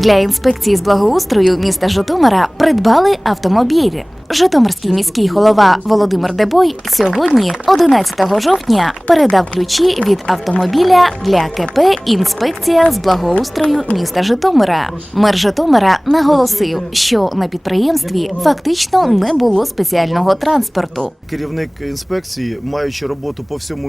Для інспекції з благоустрою міста Житомира придбали автомобіль. Житомирський міський голова Володимир Дебой сьогодні, 11 жовтня, передав ключі від автомобіля для КП Інспекція з благоустрою міста Житомира. Мер Житомира наголосив, що на підприємстві фактично не було спеціального транспорту. Керівник інспекції, маючи роботу по всьому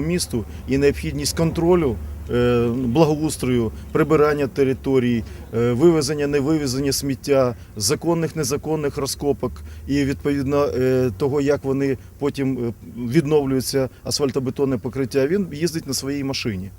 місту і необхідність контролю. Е, Благоустрою, прибирання територій, е, вивезення, невивезення сміття, законних, незаконних розкопок і відповідно е, того, як вони потім відновлюються асфальтобетонне покриття. Він їздить на своїй машині.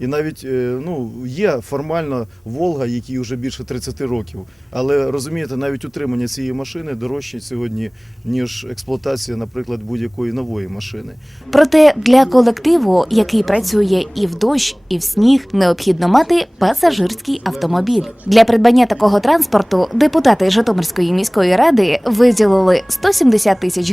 І навіть е, ну, є формально Волга, якій вже більше 30 років. Але розумієте, навіть утримання цієї машини дорожче сьогодні, ніж експлуатація, наприклад, будь-якої нової машини. Проте для колективу, який працює і в дощ, і в сніг, необхідно мати пасажирський автомобіль. Для придбання такого транспорту депутати Житомирської міської ради виділили 170 тисяч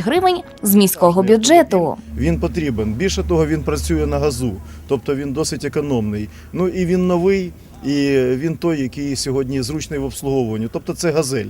гривень з міського бюджету. Він потрібен. Більше того, він працює на газу, тобто він досить економний. Ну і він новий, і він той, який сьогодні зручний в обслуговуванні. Тобто це газель.